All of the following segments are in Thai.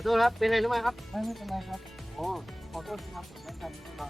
อโทษครับเป็นอะไรรู้ไหมครับไม่ไม่เป็นไรครับอ๋อขอโทษครับผมไม่ทันไม่มา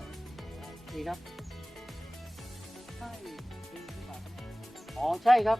ดีครับใช่จริงหรือเปล่าอ๋อใช่ครับ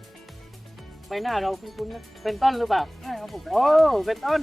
ใบหน้าเราคุ้นๆนะเป็นต้นหรือเปล่าใช่ครับผมโอ้เป็นต้น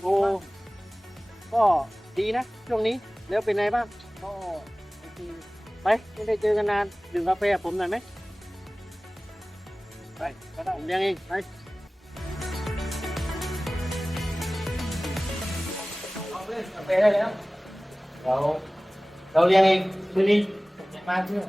โอ้ก็ดีนะช่วงนี้แล้วเป็นไงบ้างก็โอเคไปไม่ได้เจอกันนานดื่มกาแฟกับผมหน่อยไหมไปก็ได้ผมเลี้ยงเองไป เอาเล่นกาแฟได้แล้วเราเราเลี้ยงเองคืนนี้จะมาเที่ยว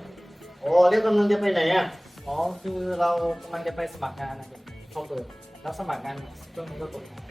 โอ้เรียกกำลังจะไปไหนอะอ๋อคือเรากำลังจะไปสมัครงานนะครับเขาเปิดรับสมัครงานช่วงนี้ก็ตกงาน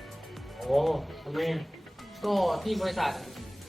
โอ้ทำไมอะก็ที่บริษัท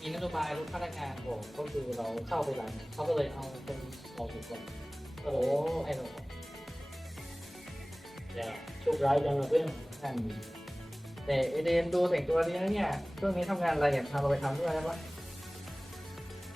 มีนโยบายลดพนักงานบอกก็คือเราเข้าไปหลังเขาก็เลยเอาคนออกอยู่ก่อนก็เลยให้เราออกอย่าโชคร้ายจังเลยเพื่อนนั่นดี แต่เอเดนดูแต่งตัวดีนะเนี่ยช่วงนี้ทำงานอะไรอยากทำเราไปทำด้วยได้ปะ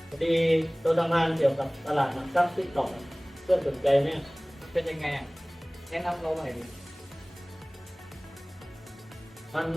พอดีเราทำงานเกี่ยวกับตลาดหลักทรัพย์ติ๊กต็อกเพื่อนสนใจเนี่ยเป็นยังไงอะแนะนำเราหน่อยดิมัน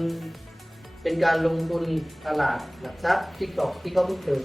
เป็นการลงทุนตลาดหลักทรัพย์ติ๊กต็อกที่เขาเพิ่งเปิด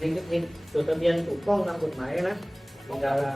ลิงก์ลิงก์จดทะเบียนถูกต้องตามกฎหมายนะมีดารา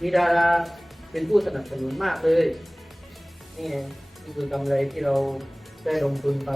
มีดาราเป็นผู้สนับสนุนมากเลยนี่ไงนี่ คือกำไรที่เราได้ลงทุนไป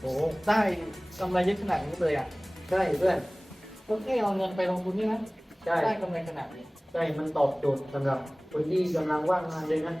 โอ้ได้กำไรเยอะขนาดนี้เลยอะใช่เพื่อนก็แค่เอาเงินไปลงทุนนี่นะใช่ได้กำไรขนาดนี้ใช่มันตอบโจทย์สำหรับคนที่กำลังว่างงานเลยนะ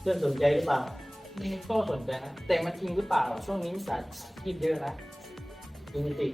เพื่อนสนใจหรือเปล่านี่ก็สนใจนะแต่มันจริงหรือเปล่าช่วงนี้มิจฉาชีพเยอะนะจริงสิ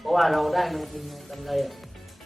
เพราะว่าเราได้ลงทุนกำไรอะ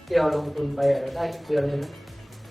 ที่เราลงทุนไปอะเราได้ทุกเดือนเลยนะ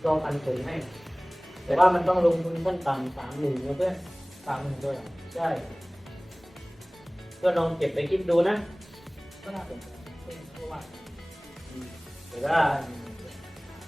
รอปันผลให้ แต่ว่ามันต้องลงทุนขั้นต่ำสามหมื่นนะเพื่อนตามหนึ่งด้วยเหรอใช่เพื่อนลองเก็บไปคิดดูนะ ก็น่าสนใจเพราะว่าแต่ว่า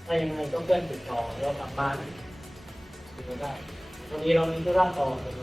ถ้ายังไงก็เพื่อนติดต่อเรากลับบ้านดูได้วันนี้เรามีธุระต่อเดี๋ยว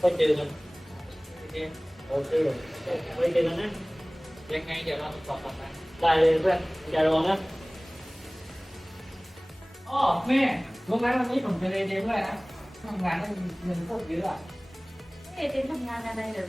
ค่อยเจอกันโอเคโอเคไว้เจอกันนะยังไงเดี๋ยวเราติดต่อกลับมาได้เลยเพื่อนอย่าระวังนะอ๋อแม่ รู้ไหมวันนี้ผมไปเรียนด้วยนะทำงานได้เงินโคตรเยอะอะไม่ได้เป็นทำงานอะไรเลย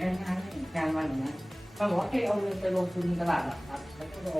งานงานนี่งานวันอย่างนะเขาบอกว่าให้เอาเงินไปลงทุนตลาดหลักทรัพย์แล้วก็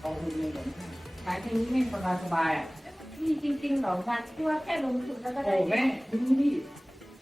เอาเงินเงินแบบนี้ขายที่นี้ไม่สบายสบายๆอะนี่จริงๆเหรองานที่ว่าแค่ลงทุนแล้วก็โอ้ได้แม่ดูดิ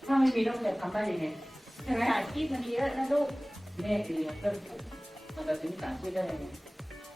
ถ้าไม่มีต้องจะทำได้ยังไงใช่ไหมอาชีพมันเยอะนะลูกแม่เองเริ่มมันจะถึงสารช่วยได้ยังไง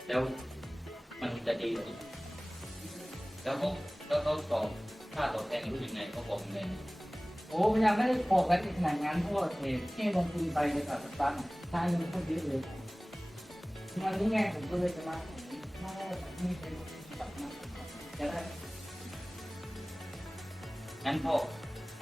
แล้วมันจะดีเหรอแล้วเขา แล้วเขาตอบค่าตอบแทนรู้ยังไงเขาบอกยังไงโอ้พยายามไม่ได้โฟกัสในขนาดงานเพราะว่าเทแค่ลงทุนไปในตลาดตั้งใช้เงินคนเยอะเลยวันนี้ไงผมก็เลยจะมามาได้แบบนี้เป็นแบบนั้นจะได้งั้นพ่อ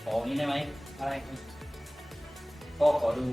ขอนี้ได้ไหมอะไรคือพ่อขอดู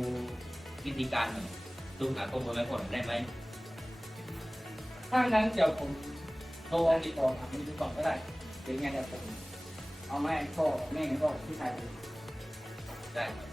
วิธีการหน่อยดูหาข้อมูลไว้ก่อนได้ไหมถ้างั้นเดี๋ยวผมโทรติดต่อถามดูก่อนก็ได้ เดี๋ยวไงเดี๋ยวผมเอาแม่พ่อแม่ก็พี่ชายได้ครับ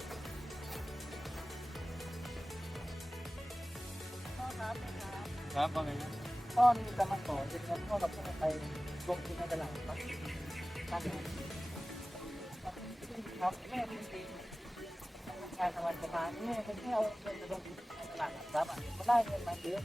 ครับว่าไงนะพ่อนี่จะมาขอจะเงินพ่อกับพ่อไปลงทุนในตลาดครับครับครับแม่จริงๆการทำงานสบายแม่เป็นแค่เอาเงินไปลงทุนในตลาดหลักทรัพย์อะมันได้เงินมาเยอะ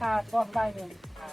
ค่าก้อนได้เงินค่า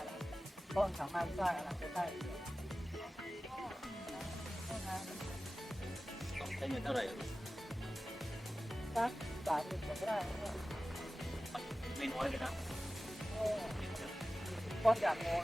ก้อนสามารถสร้างอนาคตได้ ต้องใช้เงินเท่าไหร่สักสามหมื่นก็ได้ไม่น้อยเลยนะก้อนอยากงอ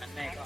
อันแม่ก็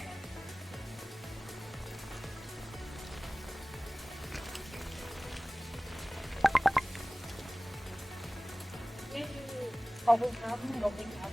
ขอบคุณครับขอบคุณครับ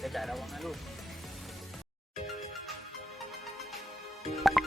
จะจ่ายระวังนะลูก สวัสดี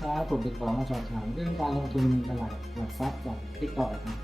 ครับผมติดต่อมาสอบถามเรื่องการลงทุนในตลาดหลักทรัพย์จากติ๊กต็อกครับ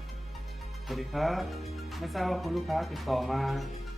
สวัสดีครับ ไม่ทราบว่าคุณลูกค้าติดต่อมา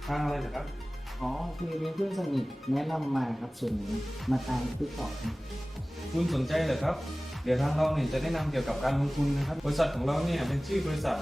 ทางอะไรเหรอครับ อ๋อคือมีเพื่อนสนิทแนะนำมาครับส่วนนี้มาตามติ๊กต็อกคุณสนใจเหรอครับ เดี๋ยวทางเราเนี่ยจะแนะนำเกี่ยวกับการลงทุนนะครับ บริษัทของเราเนี่ยเป็นชื่อบริษัท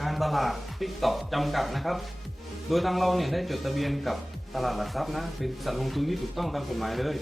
การตลาด TikTok จำกัดนะครับ โดยทางเราเนี่ยได้จดทะเบียนกับตลาดหลักทรัพย์นะเป็นบริษัทลงทุนที่ถูกต้องตามกฎหมายเลย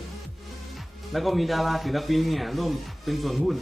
แล้วก็มีดาราศิลปินเนี่ยร่วมเป็นส่วนหุ้น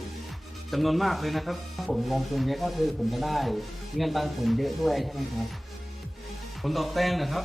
จำนวนมากเลยนะครับ ถ้าผมลงทุนเยอะก็คือผมจะได้เงินปันผลเยอะด้วยใช่ไหมครับ ผลตอบแทนนะครับ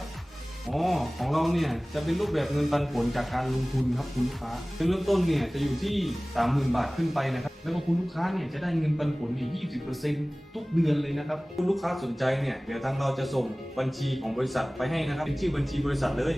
อ๋อของเราเนี่ยจะเป็นรูปแบบเงินปันผลจากการลงทุนครับคุณลูกค้าซึ่งเริ่มต้นเนี่ยจะอยู่ที่ 30,000 บาทขึ้นไปนะครับแล้วก็คุณลูกค้าเนี่ยจะได้เงินปันผลเนี่ย20%ทุกเดือนเลยนะครับคุณลูกค้าสนใจเนี่ยเดี๋ยวทางเราจะส่งบัญชีของบริษัทไปให้นะครับเป็นชื่อบัญชีบริษัทเลย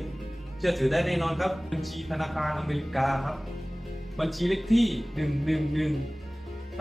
เชื่อถือได้แน่นอนครับ บัญชีธนาคารอเมริกาครับ บัญชีเลขที่ 111 333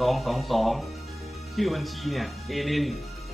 222 ชื่อบัญชีเนี่ยเอเดน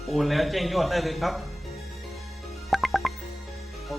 โอนแล้วแจ้งยอดได้เลยครับ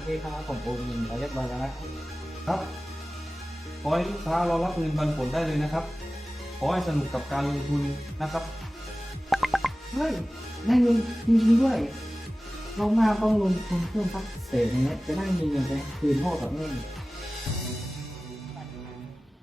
เคครับผมโอนเงินไปเรียบร้อยแล้วนะครับครับขอให้ลูกค้ารอรับเงินปันผลได้เลยนะครับ ขอให้สนุกกับการลงทุนนะครับ เฮ้ยได้เงินจริงๆด้วยเราหน้าต้องลงทุนเพิ่มสักเศษอย่างเงี้ยจะได้มีเงินไปคืนพ่อกับแม่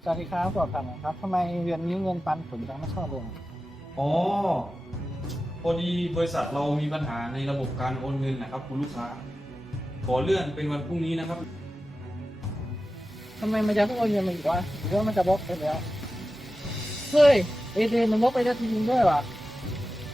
สวัสดีครับสอบถามหน่อยครับทำไมเดือนนี้เงินปันผลยังไม่เข้าเลยอ๋อพอดีบริษัทเรามีปัญหาในระบบการโอนเงินนะครับ คุณลูกค้า ขอเลื่อนเป็นวันพรุ่งนี้นะครับทำไมมันจะโอนเงินมาอีกวะหรือว่ามันจะบล็อกไปแล้ว เฮ้ยเอเดมันบล็อกไปแล้วจริงๆด้วยว่ะ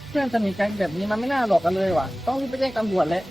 เพื่อนสนิทกันแบบนี้มันไม่น่าหลอกกันเลยว่ะ ต้องรีบไปแจ้งตำรวจแล้ว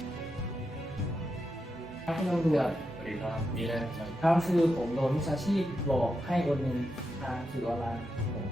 ครับคุณตำรวจสวัสดีครับมีอะไรครับทางสื่อผมโดนมิจฉาชีพหลอกให้โอนเงินทางสื่อออนไลน์ผม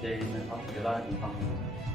เจนนะครับเดี๋ยวเล่าให้ผมฟังนะครับ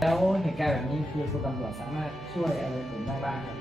แล้วเหตุการณ์แบบนี้คือคุณตำรวจสามารถช่วยอะไรผมได้บ้างครับ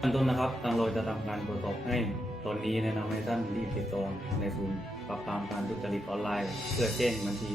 ขั้นต้นนะครับทางเราจะทำการตรวจสอบให้ตอนนี้แนะนำให้ท่านรีบติดต่อในศูนย์ปราบปรามการทุจริตออนไลน์ เพื่อแจ้งบัญชี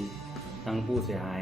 ทั้งผู้เสียหาย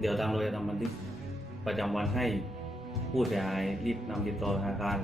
เดี๋ยวทางเราจะทำบันทึกประจำวันให้ผู้เสียหายรีบนำติดต่อธนาคาร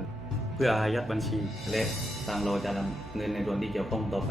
เพื่ออายัดบัญชี และทางเราจะนำเงินในส่วนที่เกี่ยวข้องต่อไป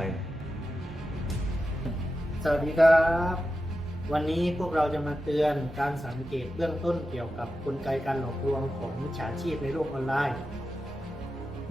สวัสดีครับ วันนี้พวกเราจะมาเตือนการสังเกตเบื้องต้นเกี่ยวกับกลไกการหลอกลวงของมิจฉาชีพในโลกออนไลน์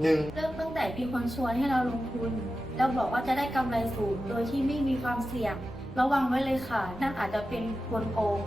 หนึ่งเริ่มตั้งแต่มีคนชวนให้เราลงทุน แล้วบอกว่าจะได้กำไรสูงโดยที่ไม่มีความเสี่ยง ระวังไว้เลยค่ะ นั่นอาจจะเป็นกลโกง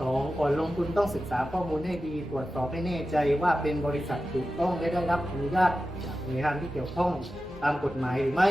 สองก่อนลงทุนต้องศึกษาข้อมูลให้ดี ตรวจสอบให้แน่ใจว่าเป็นบริษัทถูกต้องและได้รับอนุญาตจากหน่วยงานที่เกี่ยวข้องตามกฎหมายหรือไม่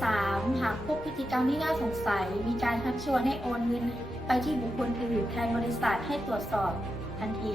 3. หากพบพฤติกรรมที่น่าสงสัย มีการชักชวนให้โอนเงินไปที่บุคคลอื่นแทนบริษัทให้ตรวจสอบทันที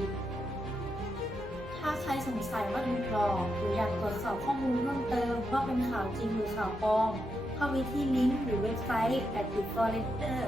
ถ้าใครสงสัยว่าถูกหลอกหรืออยากตรวจสอบข้อมูลเพิ่มเติมว่าเป็นข่าวจริงหรือข่าวปลอม เข้าไปที่ลิงก์หรือเว็บไซต์ a d i f o r e s t e r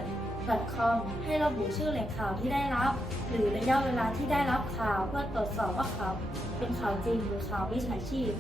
com ให้ระบุชื่อแหล่งข่าวที่ได้รับ หรือระยะเวลาที่ได้รับข่าวเพื่อตรวจสอบว่าข่าวเป็นข่าวจริงหรือข่าวมิจฉาชีพ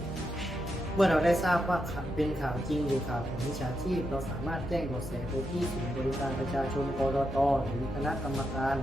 เมื่อเราได้ทราบว่าข่าวเป็นข่าวจริงหรือข่าวของมิจฉาชีพ เราสามารถแจ้งเบาะแสไปที่ศูนย์บริการประชาชนกรตหรือคณะกรรมการ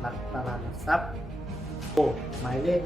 หลักตลาดหลักทรัพย์โทรหมายเลข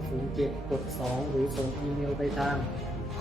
1207กด2หรือส่งอีเมลไปทาง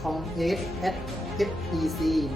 c o m p a s at htc.cr.th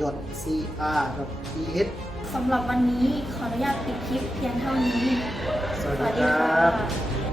สำหรับวันนี้ขออนุญาตปิดคลิปเพียงเท่านี้ สวัสดีครับบ